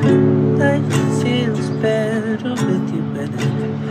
Life feels better with you it.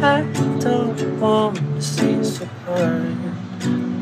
I don't want to see us apart.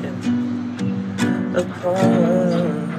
Yeah. Apart.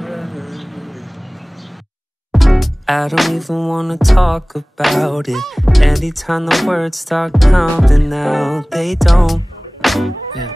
I don't even wanna talk about it. Anytime the words start coming out, they don't. Yeah.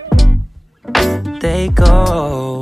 They go.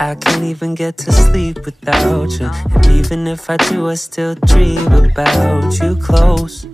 I can't even get to sleep without you. And even if I do, I still dream about you close.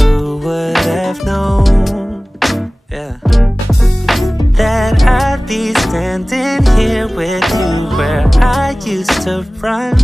Who would have known? Yeah that I'd be standing here with you where I used to run.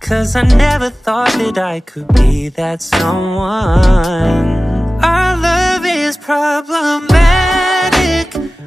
Cause I never thought that I could be that someone. Our love is problematic.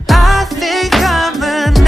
I think I'm an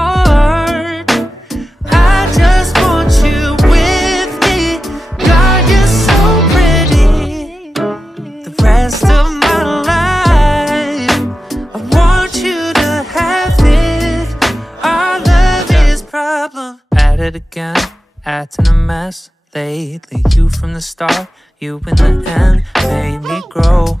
acting a mess lately. You from the start, you in the end, made me grow.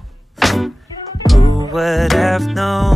Who would have known?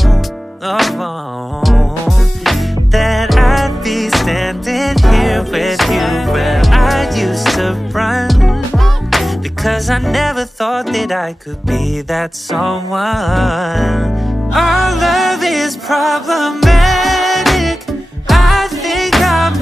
That I'd be standing here with you where I used to run. Because I never thought that I could be that someone. Our love is problematic. I think I'm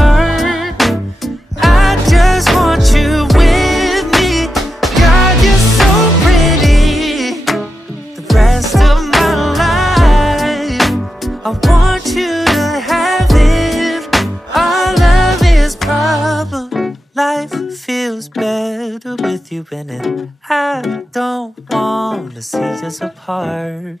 us apart.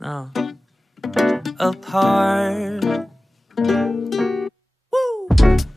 No, apart. Woo!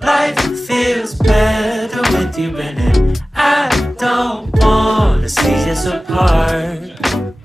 Life feels better with you in it. I don't want to see us apart.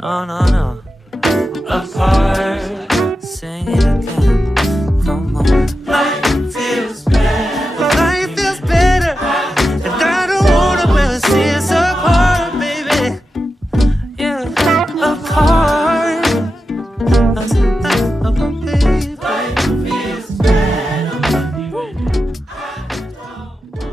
Oh, no, no, no.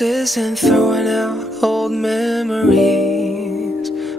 Boxes and throwing out old memories.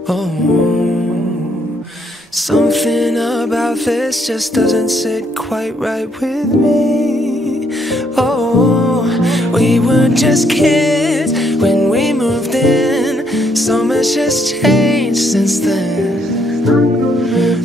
Oh, something about this just doesn't sit quite right with me. Oh, we were just kids when we moved in. So much has changed since then.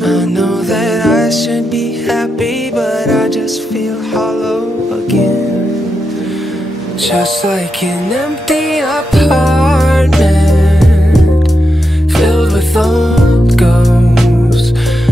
I know that I should be happy, but I just feel hollow again. Just like an empty apartment filled with old ghosts.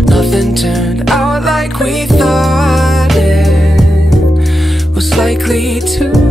Nothing turned out like we thought it was likely to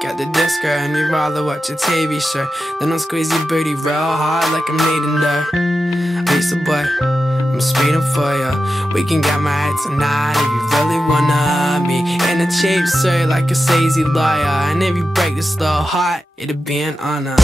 work at the disco And you'd rather watch a TV show Than I'll squeeze your booty real hard like I'm kneading dough. Lisa boy, I'm speeding for ya. We can get married tonight if you really wanna be In a cheap suit like a sleazy liar And if you break this little heart, it'll be an honor.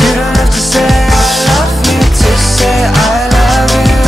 You don't have to say I love you to say I love you.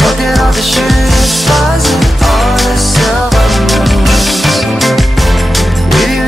Forget all the shooting stars and all the silver moons.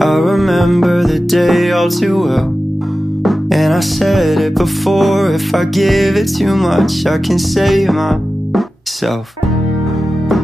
I remember the day all too well. And I said it before if I give it too much, I can save myself.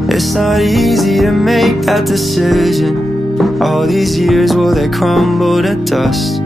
It's not easy to make that decision. All these years, will they crumble to dust?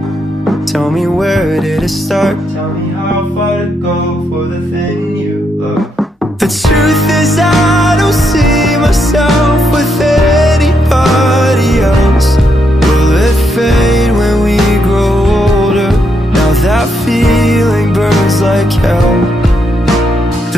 Tell me where did it start? Tell me how far to go for the thing you love. The truth is, I don't see myself with anybody else.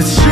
듯이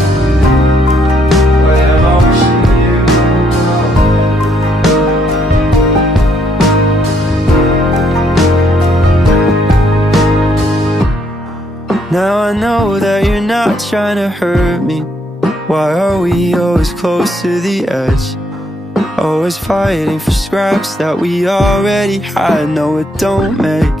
fighting for scraps that we already had. No, it don't make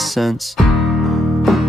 sense.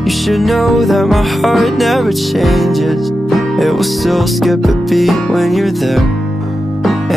You should know that my heart never changes. It will still skip a beat when you're there.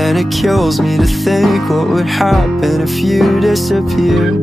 And it kills me to think what would happen if you disappeared.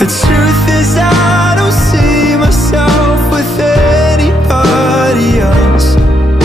The truth is, I don't see myself with anybody else.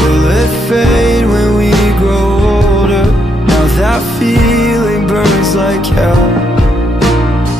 Will it fade like hell.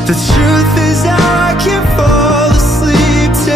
The truth is, I can't fall asleep to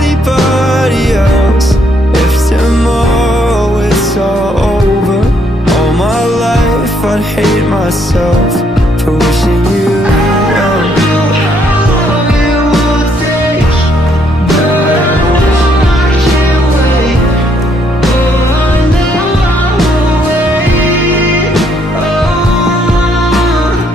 anybody else. If tomorrow it's all over, all my life I'd hate myself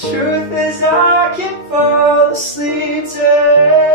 truth is, I can't fall asleep to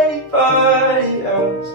anybody else.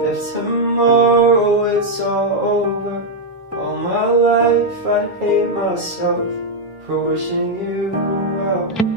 If tomorrow it's all over, all my life I hate myself for wishing you well.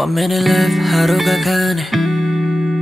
One minute left 하루가 가네.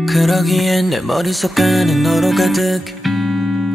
그러기엔 내 머릿속 안에 너로 가득.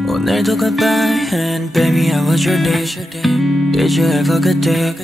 오늘도 goodbye and baby how was your day? Did you have a good day?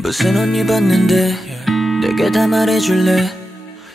무슨 옷 입었는데? 내게 다 말해줄래?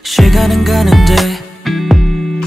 시간은 가는데.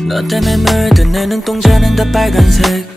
너 때문에 물든 내 눈동자는 다 빨간색.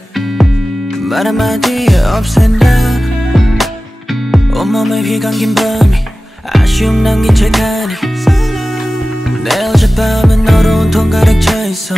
말 한마디에 and down 온몸에 휘감긴 밤이 아쉬움 남긴 채 가니 내 어젯밤은 너로 온통 가득 차 있어.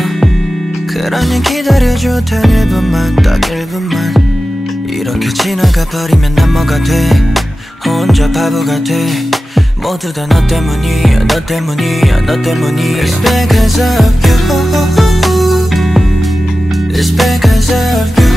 그러니 기다려줘 단 1분만 딱 1분만. 이렇게 지나가 버리면 난 뭐가 돼? 혼자 바보가 돼 모두 다 너 때문이야 너 때문이야 너 때문이야. It's because of you. It's because of you.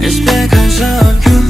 It's because of you.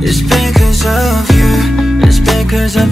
It's because of. 벌써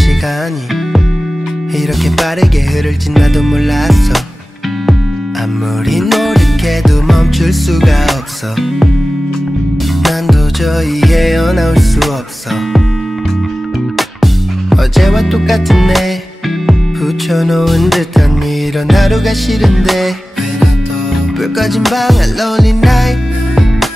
시간이 이렇게 빠르게 흐를지 나도 몰랐어 아무리 노력해도 멈출 수가 없어 난 도저히 헤어나올 수 없어. 어제와 똑같은 내 붙여놓은 듯한 이런 하루가 싫은데 불 꺼진 방 lonely night.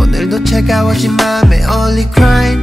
오늘도 차가워진 맘에 only crying.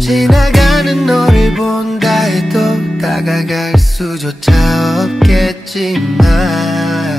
지나가는 너를 본다 해도 다가갈 수조차 없겠지만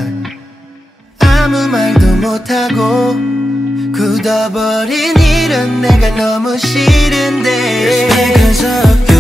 못하고 굳어버린 이런 내가 너무 It's 싫은데 because of you.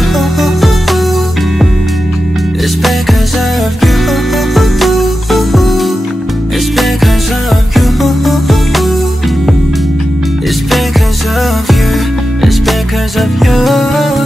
It's because of you. It's because of you. It's because of you. It's because of. You.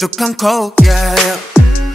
우뚝한 코 yeah.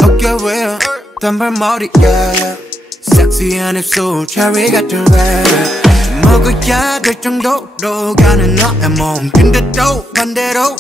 어깨 위에 단발머리 yeah. 섹시한 입술 체리 같은 red. 먹어야 될 정도로 가는 너의 몸. 근데도 반대로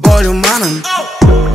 볼륨 많은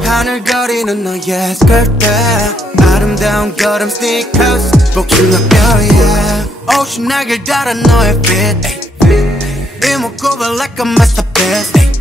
하늘거리는 너의 스커트. 아름다운 걸음 스니커스 복숭아 뼈에 오신하길 따라 너의 fit. 이목구비 like a masterpiece.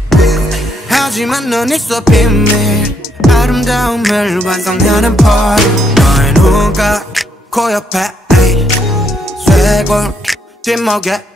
하지만 넌 있어 비밀 아름다움을 완성하는 part 너의 눈가 코 옆에 쇄골 뒷목에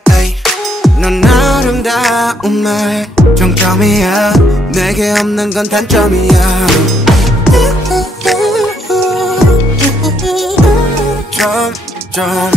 넌 아름다움의 정점이야. 내게 없는 건 단점이야. 점점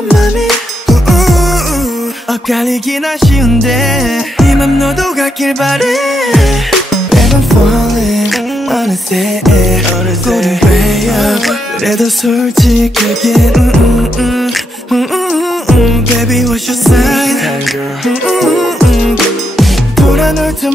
Fuego mami 엇갈리긴 아쉬운데 이맘 너도 갖길 바래. Babe I'm falling 어느새. 어느새. 그래도 솔직하게 음, 음, 음,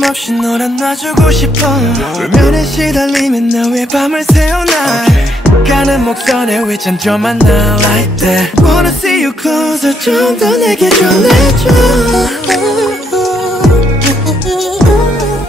불안할 틈 없이 널 안아주고 싶어. 불면에 시달리면 나왜 밤을 새우나 가는 목선에 왜 잔점만 나 like that. Wanna see you closer 좀 더 내게 전해줘.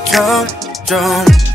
점점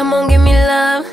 Come on, give me love.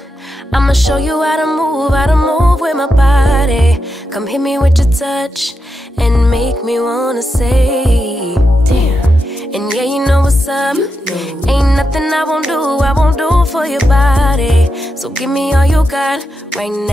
I'ma show you how to move, how to move with my body. Come hit me with your touch and make me wanna say, damn. And yeah, you know what's up. Ain't nothing I won't do, I won't do for your body. So give me all you got right now.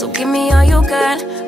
So give me all you got.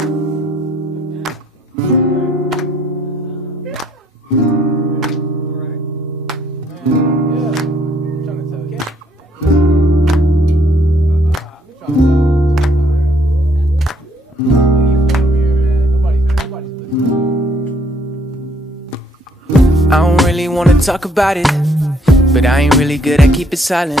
About it, but I ain't really good at keep it silent.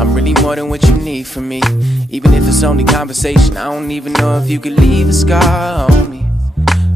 I'm really more than what you need from me. Even if it's only conversation, I don't even know if you could leave a scar on me.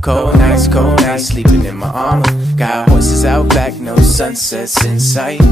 Cold nights, cold nights, sleeping in my armor. Got horses out back, no sunsets in sight.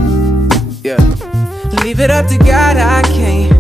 Yeah. Leave it up to God, I can't.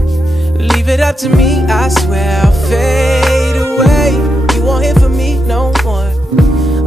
Leave it up to me, I swear I'll fade away. You won't hear from me no more.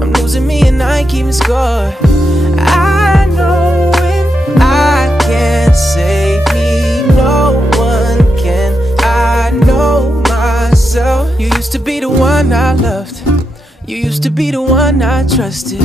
I'm losing me and I ain't keeping score. Can't save me, no one can. I know myself. You used to be the one I loved. You used to be the one I trusted.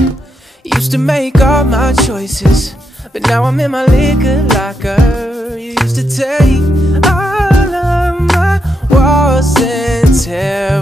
You used to make all my choices. But now I'm in my liquor locker. You used to take all of my walls and tear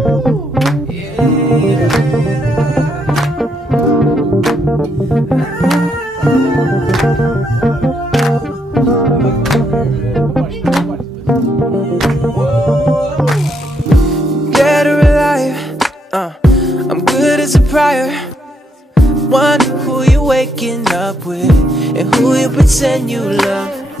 you you love.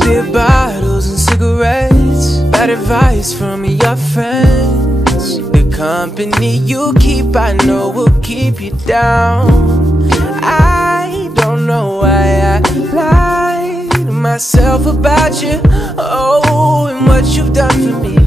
Beer bottles and cigarettes, bad advice from your friends. The company you keep, I know will keep you down. I don't know why I lied to myself about you. Oh, and what you've done for me.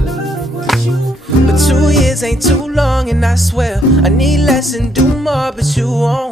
But two years ain't too long, and I swear I need less and do more. But you won't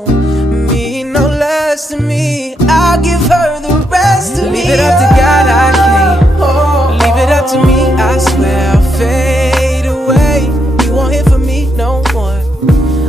Leave it up to God, I can't. Leave it up to me, I swear I'll fade away. You won't hear from me no more.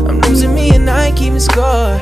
I'm losing me, and I ain't keeping score.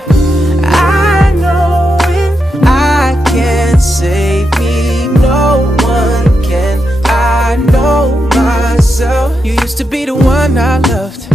I know when I can't save me, no one can. I know myself. You used to be the one I loved.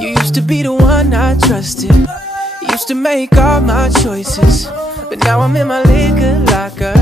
You used to be the one I trusted. You used to make all my choices. But now I'm in my liquor locker.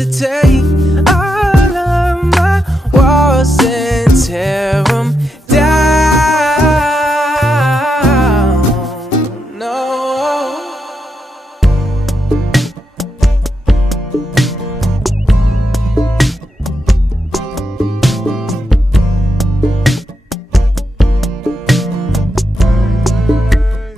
To take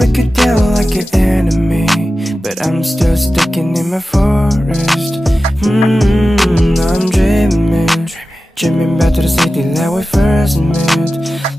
break it down like an enemy, but I'm still sticking in my forest. Hmm, I'm dreaming, dreaming back to the city that we first met.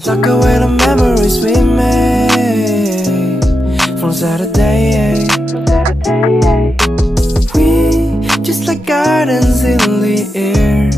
Lock away the memories we made from Saturday. We just like gardens in the air.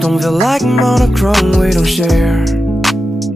Don't feel like monochrome, we don't share.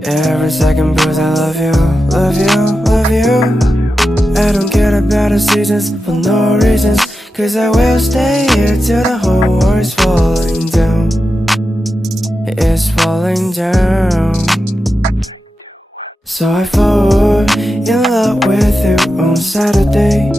Every second proves I love you, love you, love you. I don't care about the seasons for no reasons. Cause I will stay here till the whole world's falling down. It's falling down. So I fall in love with you on Saturday.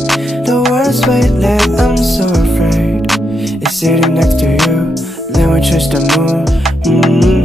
The worst way that I'm so afraid is sitting next to you. Then we chase the moon. Hmm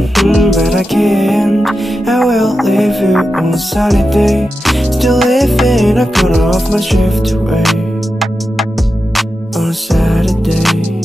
but I can't. I will leave you on a sunny day. Still living a corner of my shift away on a Saturday.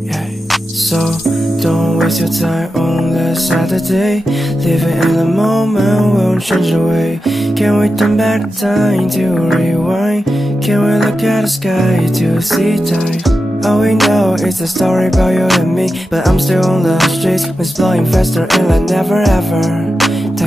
Yeah. So don't waste your time on that Saturday. Living in the moment won't change the way. Can we turn back time to rewind? Can we look at the sky to see time? All we know is a story about you and me But I'm still on the streets It's blowing faster and like never ever.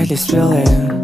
This feeling.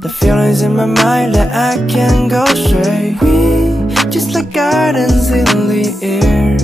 The feelings in my mind that I can't go straight. We just like gardens in the air.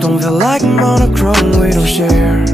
Don't feel like monochrome, we don't share.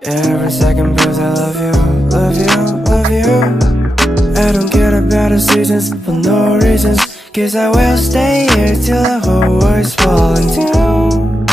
Every second proves I love you, love you, love you. I don't care about the seasons for no reasons Cause I will stay here till the whole world's falling down.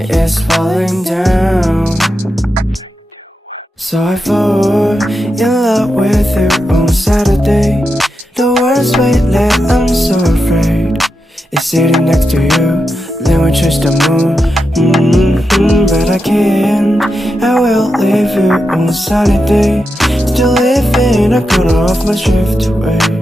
It's falling down. So I fall in love with you on Saturday. The world's waiting, I'm so afraid. It's sitting next to you. Then we chase the moon. Mm-hmm, But I can't. I will leave you on a sunny day Still living a corner of my shift away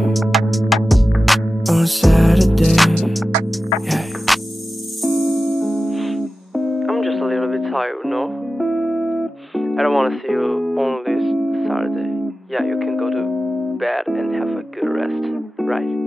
Saturday. Yeah. I'm just a little bit tired, no? I don't want to see you on this Saturday. Yeah, you can go to bed and have a good rest, right?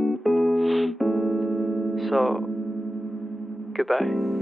So, goodbye.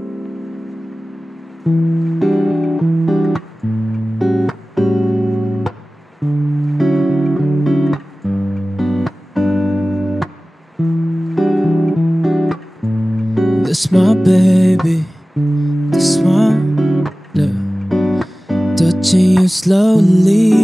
My baby. This one, love. Touching you slowly.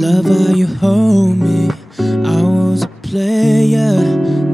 Love how you hold me. I was a player.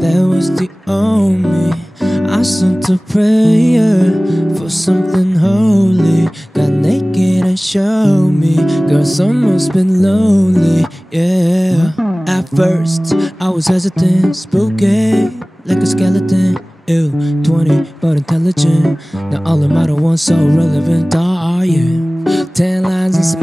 That was the only. I sent a prayer for something holy. Got naked and showed me. Girl, someone's been lonely. Yeah. At first, I was hesitant, spooky, like a skeleton. Ew, 20, but intelligent. Now all of my ones so relevant are you? Ten lines and some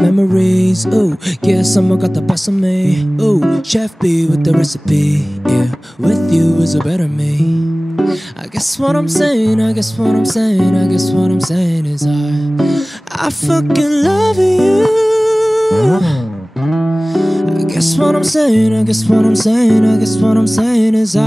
memories. Ooh, yeah, someone got the best of me. Ooh, Chef B with the recipe. Yeah, with you is a better me. I guess what I'm saying, I guess what I'm saying, I guess what I'm saying is I, I fucking love you. Guess what I'm saying, I guess what I'm saying, I guess what I'm saying is I,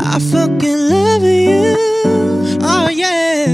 I fucking love you. Oh yeah.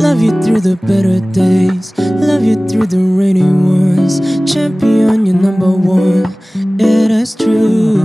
Love you through the better days, love you through the rainy ones. Champion, you're number one. Yeah, that's true.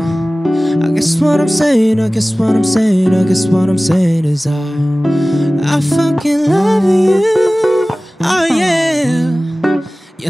I guess what I'm saying, I guess what I'm saying, I guess what I'm saying is I, I fucking love you.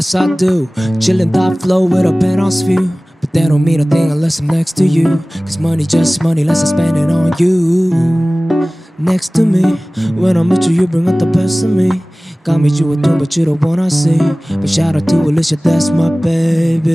Yes, I do. Chillin' top flow with a penthouse view. But that don't mean a thing unless I'm next to you. Cause money just money, unless I spend it on you. Next to me, when I'm with you, you bring out the best of me. Got me you a tune, but you don't wanna see. But shout out to Alicia, that's my baby.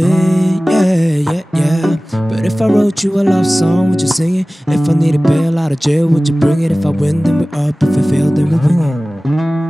Yeah, yeah, yeah. But if I wrote you a love song, would you sing it? If I need a bail out of jail, would you bring it? If I win, then we're up. If I fail, then we win. I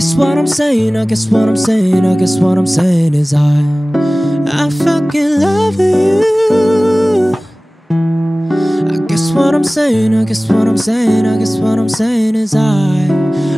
guess what I'm saying, I guess what I'm saying, I guess what I'm saying is I, I fucking love you. I guess what I'm saying, I guess what I'm saying, I guess what I'm saying is I,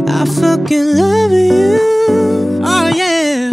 I fucking love you. Oh yeah.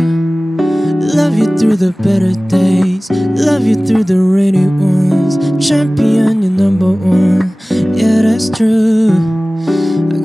Love you through the better days, love you through the rainy ones. Champion, you're number one. Yeah, that's true.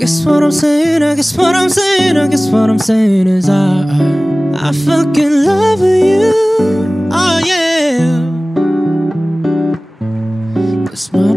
Guess what I'm saying, I guess what I'm saying, I guess what I'm saying is I, I, fucking love you. Oh yeah. That's my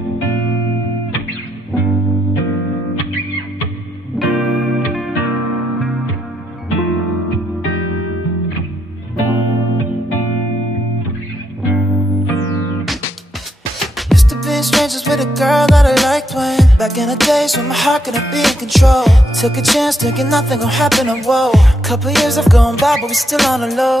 still on the low.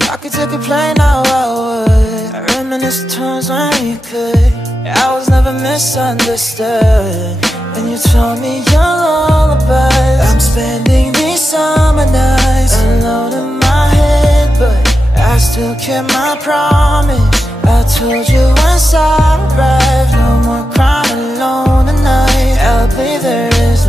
If I could take a plane now I would. I reminisce the times when we could. I was never misunderstood. And you told me your lullabies I'm spending these summer nights Alone in my head but I still kept my promise. I told you once I arrive No more crying alone tonight I'll be there as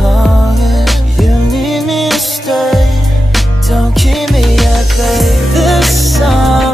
long This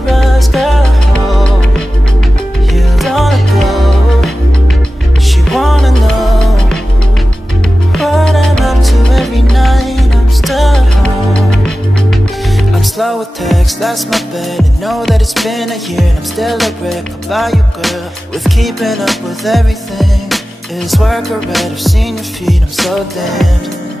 slow with text, that's my bed. And know that it's been a year and I'm still a wreck about you, girl With keeping up with everything. Is work or red, I've seen your feet, I'm so damned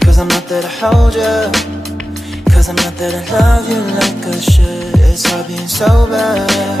Cause I'm not there to hold you Cause I'm not there to love you like I should. It's hard being sober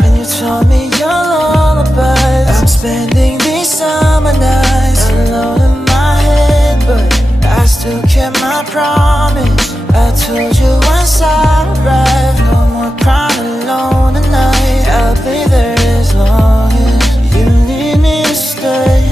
And you told me your lullabies. I'm spending these summer nights Alone in my head But I still kept my promise. I told you once I arrive No more crying alone tonight. I'll be there as long as you need me to stay.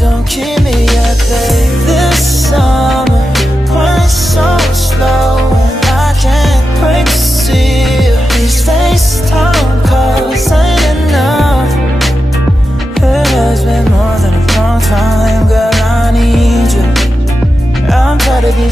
Don't keep me at bay This summer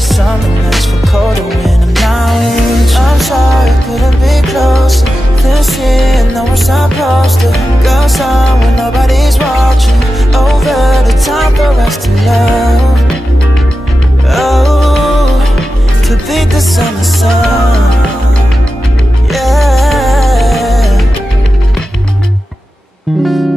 summer nights for cold and when I'm not with you I'm sorry couldn't be closer This year, and we're supposed to Go somewhere nobody's watching Over the time for us to love Oh, to beat the summer sun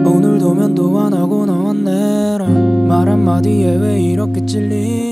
오늘도 면도 안 하고 나왔네라 말 한마디에 왜 이렇게 찔리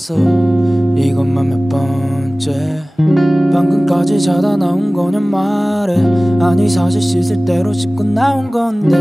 약속 이것만 몇 번째. 방금까지 자다 나온 거냐 말해. 아니 사실 씻을 대로 씻고 나온 건데.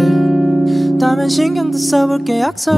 다음엔 신경도 써볼게 약속.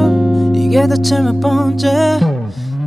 이게 대체 몇 번째?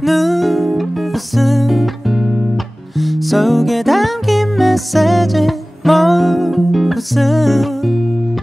눈웃음. 속에 담긴 메시지 무슨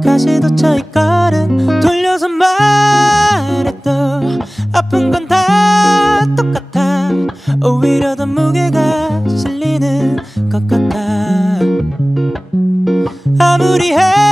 가시도 차이가는 돌려서 말해도 아픈 건다 똑같아 오히려 더 무게가 실리는 것 같아. 아무리 해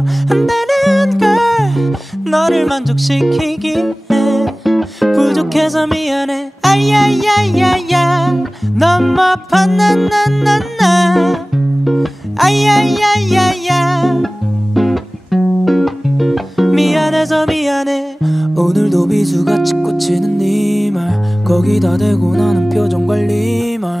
거기다 대고 나는 표정 관리말.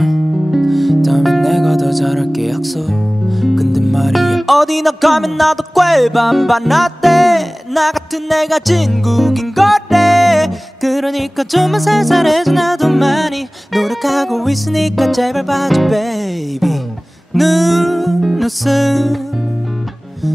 다음엔 내가 더 잘할게 약속 근데 말이야 어디 나 가면 나도 꿀밤반라떼 나 같은 내가 진국인 거래. 그러니까 좀만 살살해줘 나도 많이. 노력하고 있으니까 제발 봐줘 baby. 눈웃음.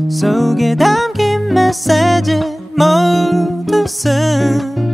속에 담긴 메시지 모두 쓴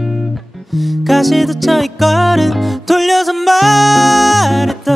가시도 저있거든. 돌려서 말해도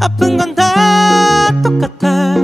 아픈 건 다 똑같아.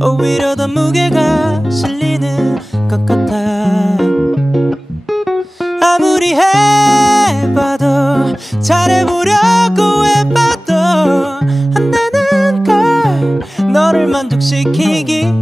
오히려 더 무게가 실리는 것 같아. 아무리 해봐도 잘해보려고 해봐도 안 되는 걸 너를 만족시키기에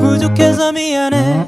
부족해서 미안해.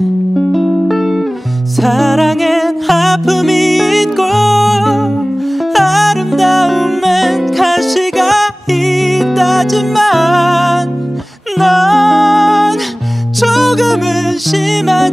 사랑엔 아픔이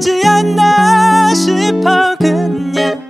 심하지 않나 싶어 그냥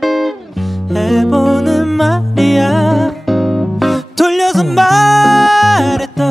해보는 말이야. 돌려서 말해도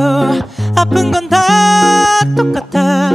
아픈 건 다 똑같아.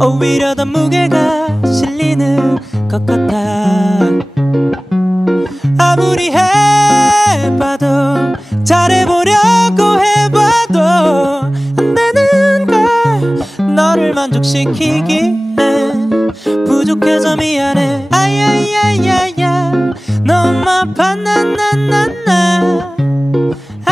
오히려 더 무게가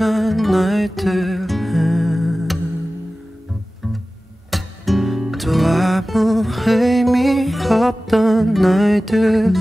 지난 날들은 또 아무 의미 없던 날들에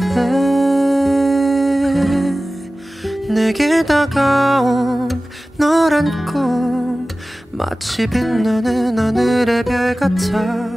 내게 다가온 너란 꿈. 마치 빛나는 하늘의 별 같아.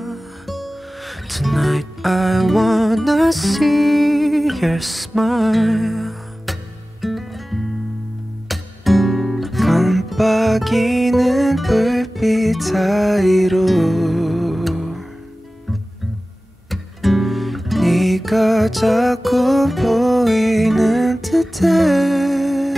Tonight I wanna see your smile 깜빡이는 불빛 사이로 네가 자꾸 보이는 듯해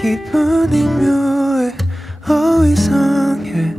기분이 묘해 어 이상해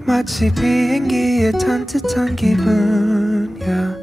마치 비행기에 탄 듯한 기분이야.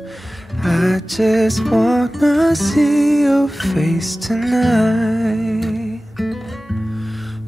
I just wanna see your face tonight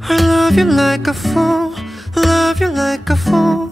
I love you like a fool Love you like a fool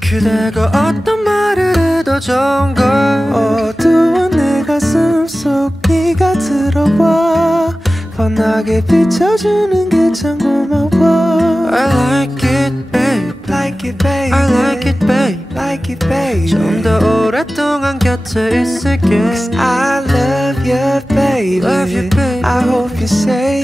그대가 어떤 말을 해도 좋은 걸 어두운 내 가슴 속 네가 들어와 환하게 비춰주는 게 참 고마워 I like it babe Like it babe I like it babe Like it babe 좀 더 오랫동안 곁에 있을게 Cause I love you baby Love you baby I hope you say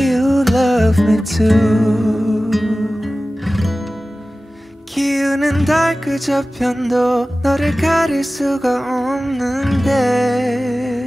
you love me too 기우는 달 그 저편도 너를 가릴 수가 없는데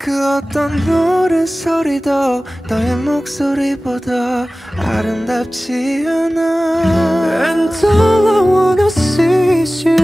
그 어떤 노래소리도 너의 목소리보다 아름답지 않아. And all I wanna see is you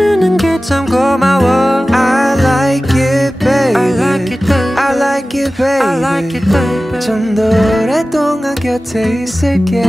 비춰주는 게 참 고마워 I like it baby I like it baby I like it baby I like it baby 좀 더 오랫동안 곁에 있을게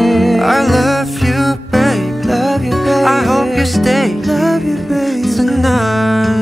I love you baby Love you baby I hope you stay Love you baby tonight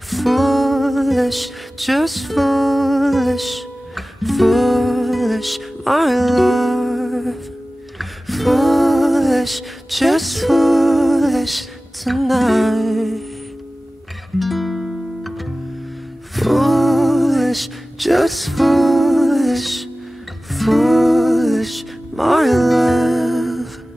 Foolish, just foolish, foolish,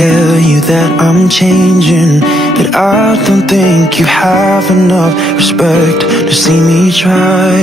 tell you that I'm changing. That I don't think you have enough respect to see me try.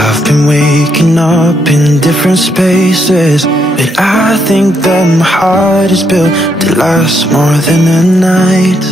I've been waking up in different spaces. But I think that my heart is built to last more than a night.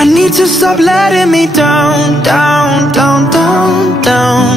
I need to stop letting me down, down, down, down, down.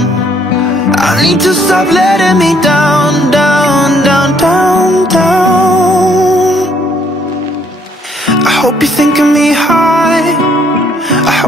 I need to stop letting me down, down,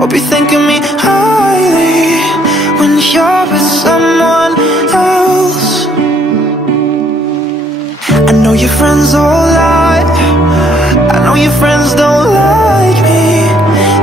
hope you think of me highly when you're with someone else. I know your friends all lie. I know your friends don't like me.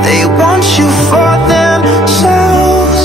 They want you for themselves.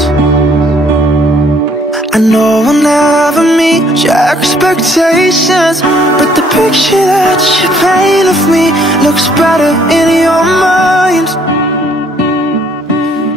I know I'll never meet your expectations, but the picture that you paint of me looks better in your mind.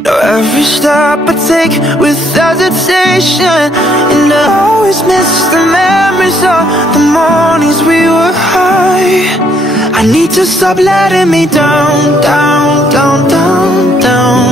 Every step I take with hesitation. And I always miss the memories of the mornings we were high. I need to stop letting me down, down, down, down, down.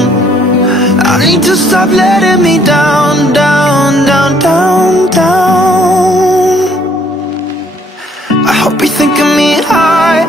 I need to stop letting me down, down, down, down, down. I hope you think of me high.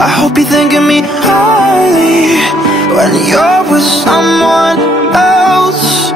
I hope you think of me highly when you're with someone else.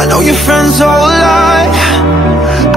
I know your friends all lie.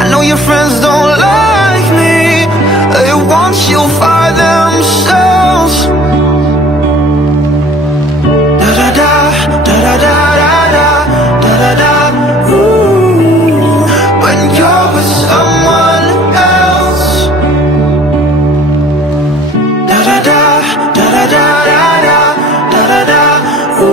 I know your friends don't like me. They want you for themselves.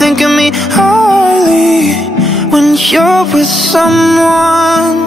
Think of me highly when you're with someone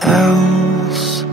else.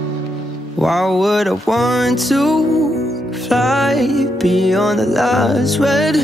Why would I want to fly beyond the last red?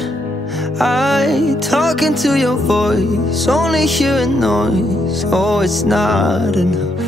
I talking to your voice, only hearing noise. Oh, it's not enough.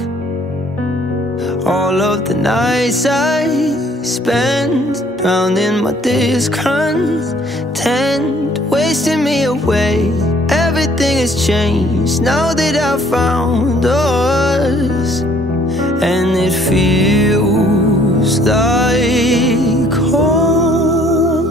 All of the nights I spend drowning my discontent, wasting me away. Everything has changed now that I found us, and it feels like home.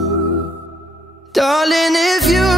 Darling, if you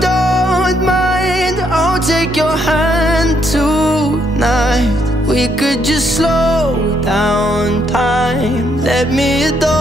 don't mind, I'll take your hand tonight. We could just slow down time. Let me adore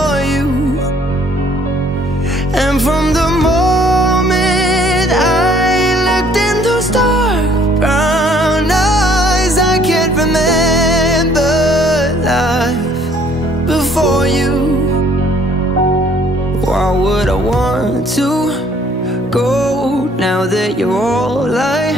now that you're all I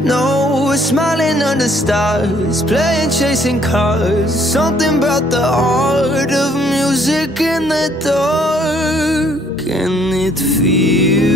know? We're smiling under stars, playing chasing cars. Something about the art of music in the dark, and it feels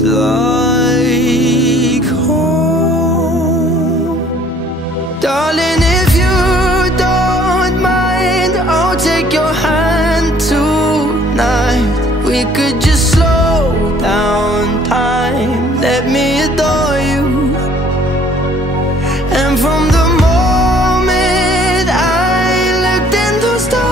like home. Darling,